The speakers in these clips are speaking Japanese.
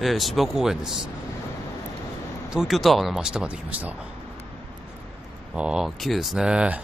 えー、芝公園です。東京タワーの真下まで来ました。ああ綺麗ですね。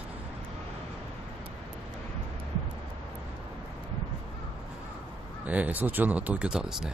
えー、早朝の東京タワーですね。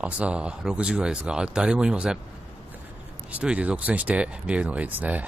朝6時ぐらいですが誰もいません。一人で独占して見えるのがいいですね。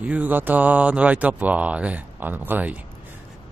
夕方のライトアップはねあのかなり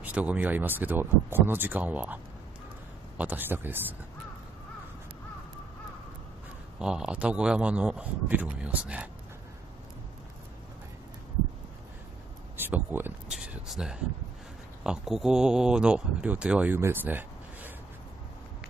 人混みがいますけどこの時間は。私だけです。ああ、愛宕山のビルも見ますね。芝公園の駐車場ですね。あ、ここの料亭は有名ですね。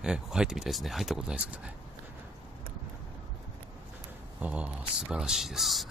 え入ってみたいですね。入ったことないですけどね。ああ、素晴らしいです。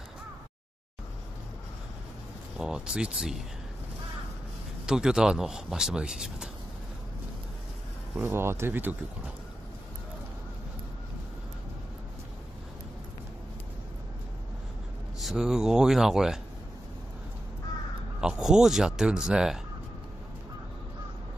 ああ、ついつい、東京タワーの真下まで来てしまった。これはテレビ東京かな。すごいなこれ。あ工事やってるんですね。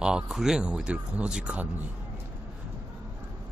あクレーンが動いてるこの時間に。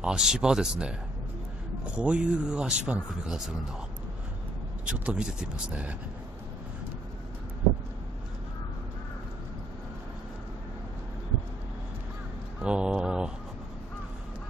足場ですね。こういう足場の組み方するんだ。ちょっと見ててみますね。ああ、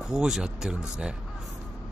工事やってるんですね。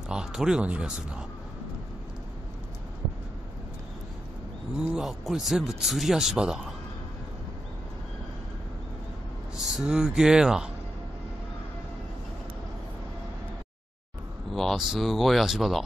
あ、塗料の匂いがするな。うわ、これ全部釣り足場だ。すげえな。うわ、すごい足場だ。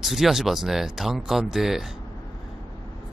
釣り足場ですね。単管で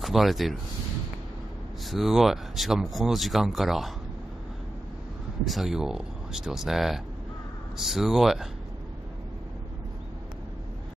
組まれている。すごい。しかもこの時間から作業してますね。すごい。